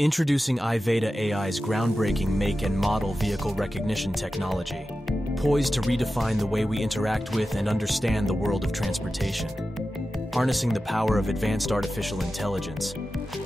Introducing Iveda AI's groundbreaking make and model vehicle recognition technology, poised to redefine the way we interact with and understand the world of transportation. Harnessing the power of advanced artificial intelligence,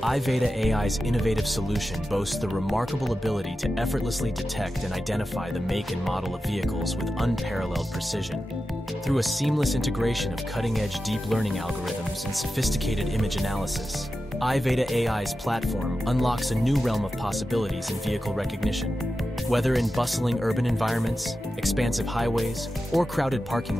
Iveda AI's innovative solution boasts the remarkable ability to effortlessly detect and identify the make and model of vehicles with unparalleled precision. Through a seamless integration of cutting-edge deep learning algorithms and sophisticated image analysis, Iveda AI's platform unlocks a new realm of possibilities in vehicle recognition. Whether in bustling urban environments, expansive highways, or crowded parking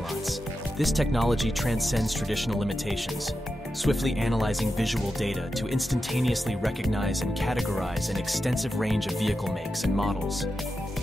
lots, this technology transcends traditional limitations, swiftly analyzing visual data to instantaneously recognize and categorize an extensive range of vehicle makes and models.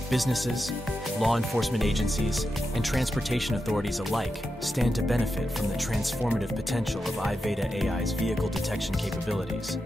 Businesses, law enforcement agencies, and transportation authorities alike stand to benefit from the transformative potential of Iveda AI's vehicle detection capabilities.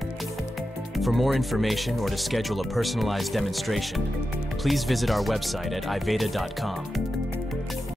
For more information or to schedule a personalized demonstration, please visit our website at iveda.com